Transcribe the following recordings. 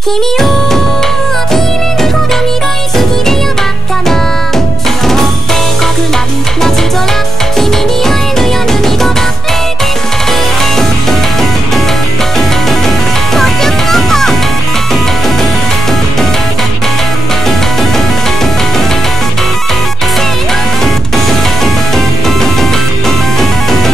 君を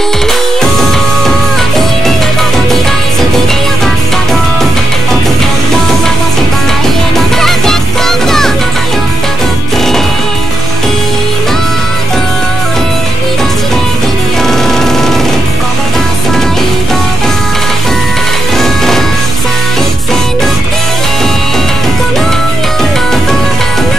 You.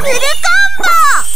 フルコンボ